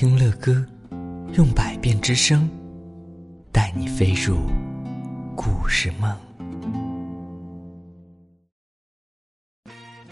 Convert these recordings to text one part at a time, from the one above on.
听乐歌，用百变之声，带你飞入故事梦。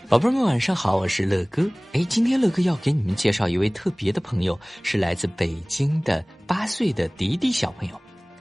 宝贝们，晚上好，我是乐哥。哎，今天乐哥要给你们介绍一位特别的朋友，是来自北京的八岁的迪迪小朋友。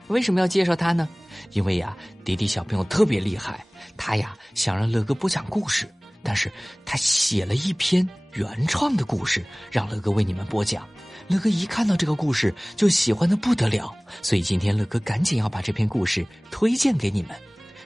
为什么要介绍他呢？因为呀，迪迪小朋友特别厉害，他呀想让乐哥播讲故事，但是他写了一篇原创的故事，让乐哥为你们播讲。乐哥一看到这个故事就喜欢的不得了，所以今天乐哥赶紧要把这篇故事推荐给你们。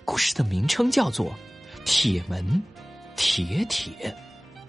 故事的名称叫做《铁门铁铁》。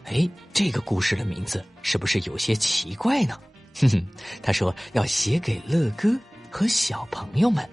哎，这个故事的名字是不是有些奇怪呢？哼哼，他说要写给乐哥和小朋友们。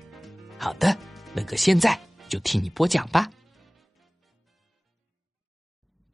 好的，乐哥现在就替你播讲吧。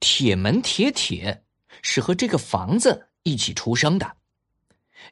铁门铁铁是和这个房子一起出生的。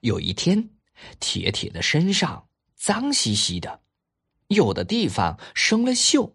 有一天，铁铁的身上脏兮兮的，有的地方生了锈。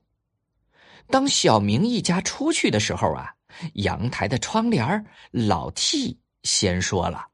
当小明一家出去的时候啊，阳台的窗帘老 T 先说了：“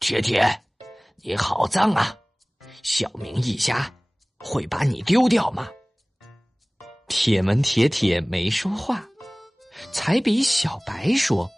铁铁，你好脏啊！小明一家会把你丢掉吗？”铁门铁铁没说话，彩笔小白说。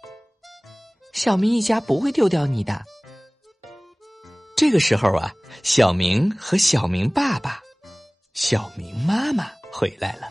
小明一家不会丢掉你的。这个时候啊，小明和小明爸爸、小明妈妈回来了。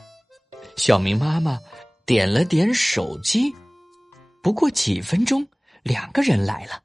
小明妈妈点了点手机，不过几分钟，两个人来了，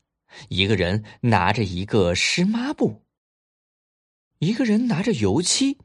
一个人拿着一个湿抹布，一个人拿着油漆，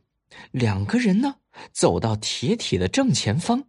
两个人呢走到铁铁的正前方，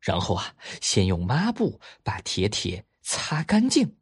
然后啊，先用抹布把铁铁。擦干净，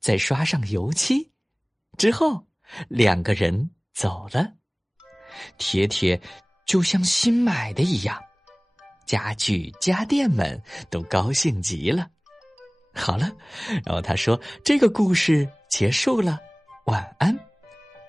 再刷上油漆，之后两个人走了。铁铁就像新买的一样，家具家电们都高兴极了。好了，然后他说：“这个故事结束了，晚安。”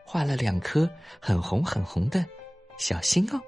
画了两颗很红很红的小心哦。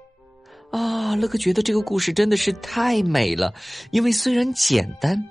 啊，乐哥觉得这个故事真的是太美了，因为虽然简单，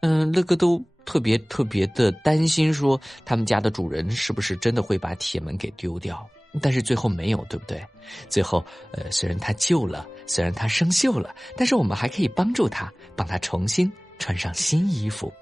嗯，乐哥都。特别特别的担心，说他们家的主人是不是真的会把铁门给丢掉？但是最后没有，对不对？最后，呃，虽然他旧了，虽然他生锈了，但是我们还可以帮助他，帮他重新穿上新衣服。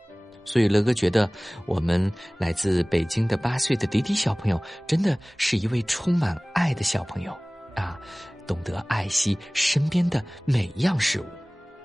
所以乐哥觉得，我们来自北京的八岁的迪迪小朋友，真的是一位充满爱的小朋友啊，懂得爱惜身边的每一样事物。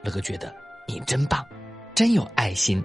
乐哥觉得你真棒，真有爱心。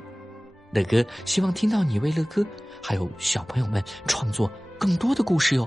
乐哥希望听到你为乐哥还有小朋友们创作更多的故事哟。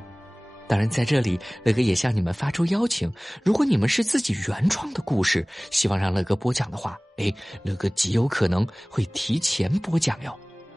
当然，在这里，乐哥也向你们发出邀请：如果你们是自己原创的故事，希望让乐哥播讲的话，哎，乐哥极有可能会提前播讲哟。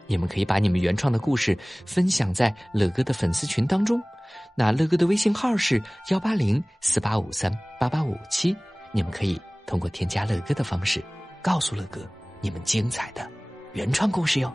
你们可以把你们原创的故事分享在乐哥的粉丝群当中。那乐哥的微信号是幺八零四八五三八八五七，你们可以通过添加乐哥的方式，告诉乐哥你们精彩的。原创故事哟。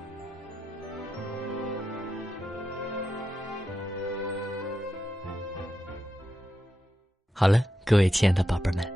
好了，各位亲爱的宝贝们，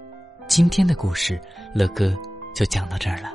今天的故事乐哥就讲到这儿了。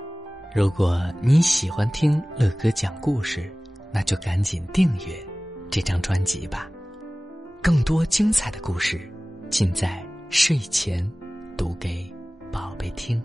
如果你喜欢听乐哥讲故事，那就赶紧订阅这张专辑吧。更多精彩的故事，尽在睡前读给宝贝听。